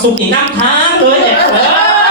ความสุขนี่นั่งทางเลยเนี่ยเออ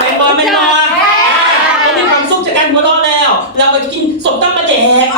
เป็นบอลเป็นบอลเรามีความสุขจากการหัวเราะแล้ว เราไปกินสมตำปลาแดก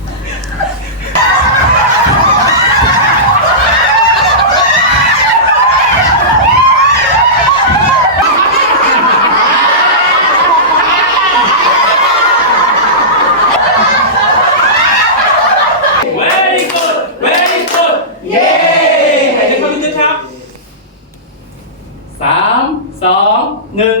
สองหนึ่ง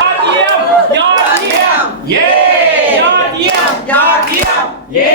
ยอดเยี่ยม ยอดเยี่ยม เย้ ยอดเยี่ยม ยอดเยี่ยม เย้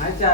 หายใจ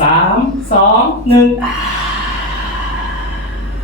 สามสองหนึ่ง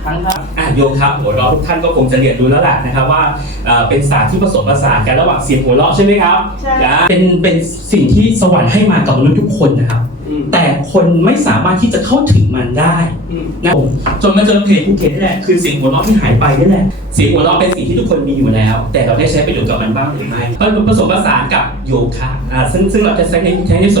ทั้งครับอ่ะ โยมครับหัวเราะทุกท่านก็คงจะเรียนรู้แล้วแหละนะครับว่าเอ่อเป็นศาสตร์ที่ผสมผสานกันระหว่างเสียงหัวเราะใช่ไหมครับใช่นะเป็นเป็นสิ่งที่สวรรค์ให้มากับมนุษย์ทุกคนนะครับอืมแต่คนไม่สามารถที่จะเข้าถึงมันได้อืมนะผมจนมาเจอเพจภูเก็ตนี่แหละคือเสียงหัวเราะที่หายไปนี่แหละเสียงหัวเราะเป็นสิ่งที่ทุกคนมีอยู่แล้ว แต่เราได้ใช้ประโยชน์กับมันบ้างหรือไม่มันผสมผสานกับโยคะอ่าซึ่งซึ่งเราจะใช้ในใช้ในส่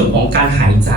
วนของการหายใจ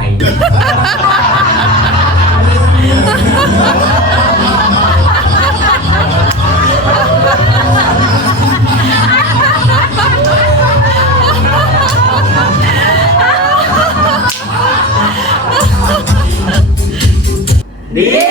Yeah.